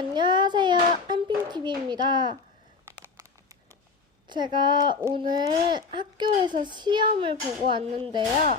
안녕하세요. 한핑TV입니다. 제가 오늘 학교에서 시험을 보고 왔는데요.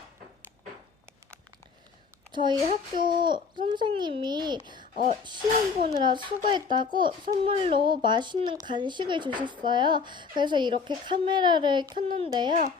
저희 학교 선생님이 어, 시험 보느라 수고했다고 선물로 맛있는 간식을 주셨어요. 그래서 이렇게 카메라를 켰는데요.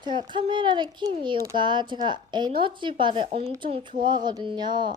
제가 카메라를 킨 이유가 제가 에너지바를 엄청 좋아하거든요.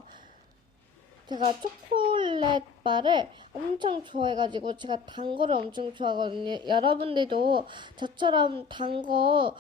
제가 초콜릿 바를 엄청 좋아해가지고 제가 단 거를 엄청 좋아하거든요. 여러분들도 저처럼 단 거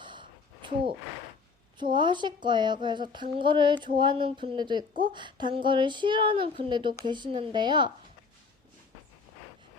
좋아하실 거예요. 그래서 단 거를 좋아하는 분들도 있고 단 거를 싫어하는 분들도 계시는데요.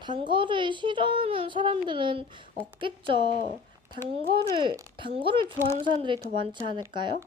단 거를 싫어하는 사람들은 없겠죠. 단 거를 단 거를 좋아하는 사람들이 더 많지 않을까요?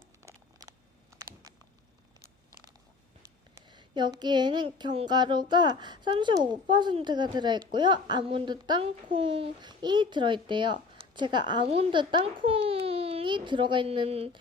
여기에는 견과류가 35%가 들어있고요. 아몬드 땅콩이 들어있대요. 제가 아몬드 땅콩이 들어가 있는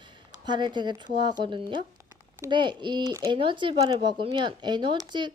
바를 되게 좋아하거든요. 근데 이 에너지 바를 먹으면 에너지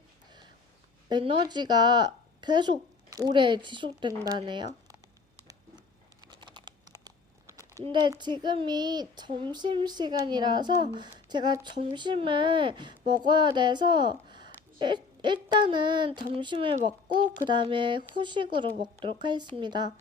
에너지가 계속 오래 지속된다네요. 근데 지금이 점심 시간이라서 제가 점심을 먹어야 돼서 일, 일단은 점심을 먹고 그 다음에 후식으로 먹도록 하겠습니다.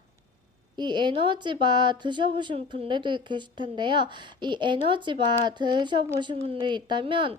이 에너지바 드셔보신 분들도 계실 텐데요. 이 에너지바 드셔보신 분들이 있다면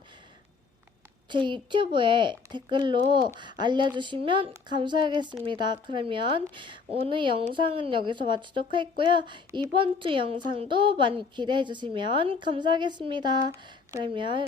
제 유튜브에 댓글로 알려주시면 감사하겠습니다. 그러면 오늘 영상은 여기서 마치도록 하겠고요. 이번 주 영상도 많이 기대해 주시면 감사하겠습니다. 그러면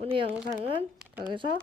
오늘 영상은 여기서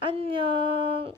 안녕.